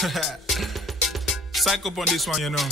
Psych up on this one, you know.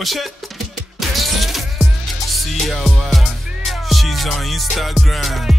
Oh shit. See how uh, she's on Instagram.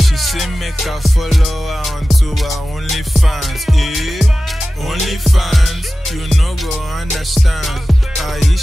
She say make her follow her onto her OnlyFans.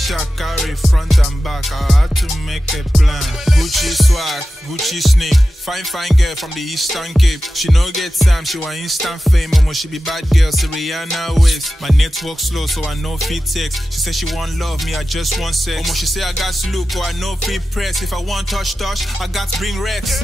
Aisha carry front and back. I had to make a plan. Gucci swag, Gucci sneak. Fine, fine girl from the Eastern Cape. She no get time, she want instant fame. Omo, she be bad girl, so Rihanna waist. My network slow, so I know fit text. She say she want love me, I just want sex. Omo, she say I got to look, or I know fit press. If I want touch, touch, I got to bring Rex.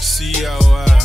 See how uh,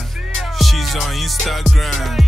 she's on Instagram.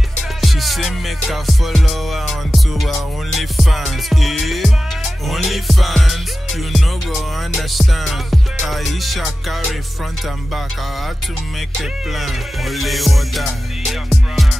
She say make her follow her understand. Aisha carry front and back. I had to make a plan. Holy water,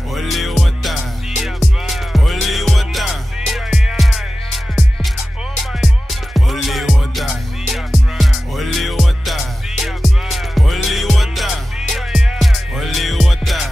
holy water, holy water, holy water, holy water, holy water, holy water.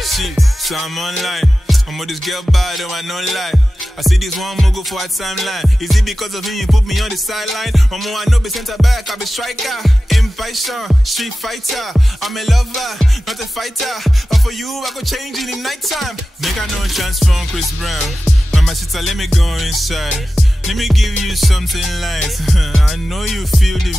See, so I'm online. I'm with this girl bad, though I no lie. I see this one mogul for a timeline. Is it because of him you put me on the sideline? Mama, I know be center back, I be striker. Impatient, street fighter. I'm a lover, not a fighter. But for you, I go change in the nighttime. Make I no transform Chris Brown. Mama sister, let me go inside. Let me give you something light. I know you feel the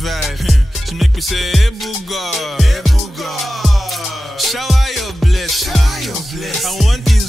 vibe. She make me say, hey, booga. Hey,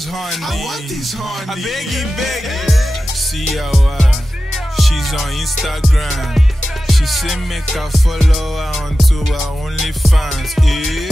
honey. I want this honey. I beg you, beg you. See how uh, she's on Instagram. She say make her follow her onto her OnlyFans. Eh?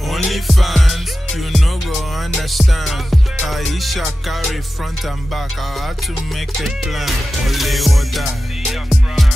OnlyFans, you no go understand. Aisha carry front and back. I had to make a plan. Holy water,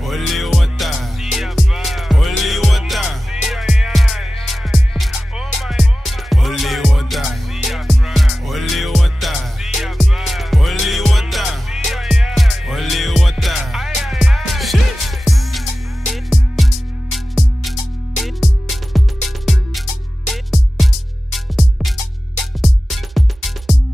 holy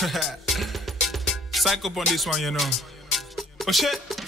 Psych up on this one, you know. Oh shit.